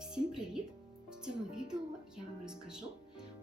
Всім привіт! В цьому відео я вам розкажу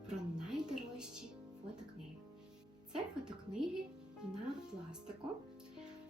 про найдорожчі фотокниги. Це фотокниги на пластику.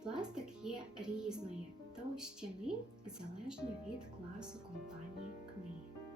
Пластик є різної товщини залежно від класу компанії книги.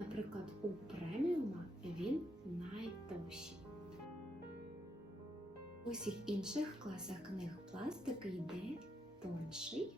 Наприклад, у преміума він найтовщий. У всіх інших класах книг пластик йде тонший,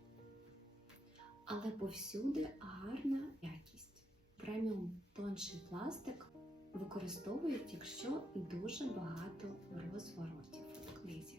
але повсюди гарна якість. Преміум тонший пластик використовують, якщо дуже багато розворотів в книзі.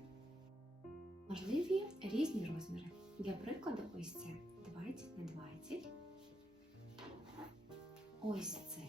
Можливі різні розміри. Для прикладу, ось це 20 на 20. Ось це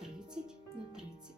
30 на 30.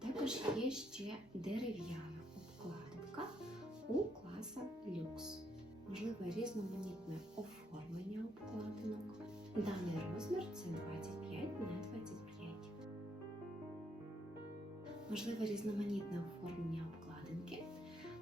Також є ще дерев'яна обкладинка у класа люкс. Можливе різноманітне оформлення обкладинок. Даний розмір це 25 на 25. Можливе різноманітне оформлення обкладинки.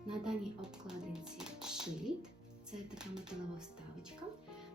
На даній обкладинці шильд це така металева вставочка.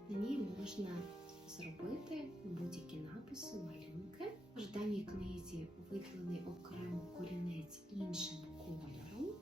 На ній можна зробити будь-які написи, малюнки. В даній книзі виділений окремо корінець іншим кольором.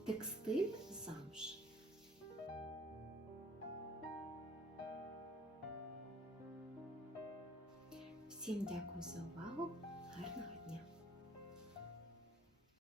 Всім дякую за увагу. Гарного дня!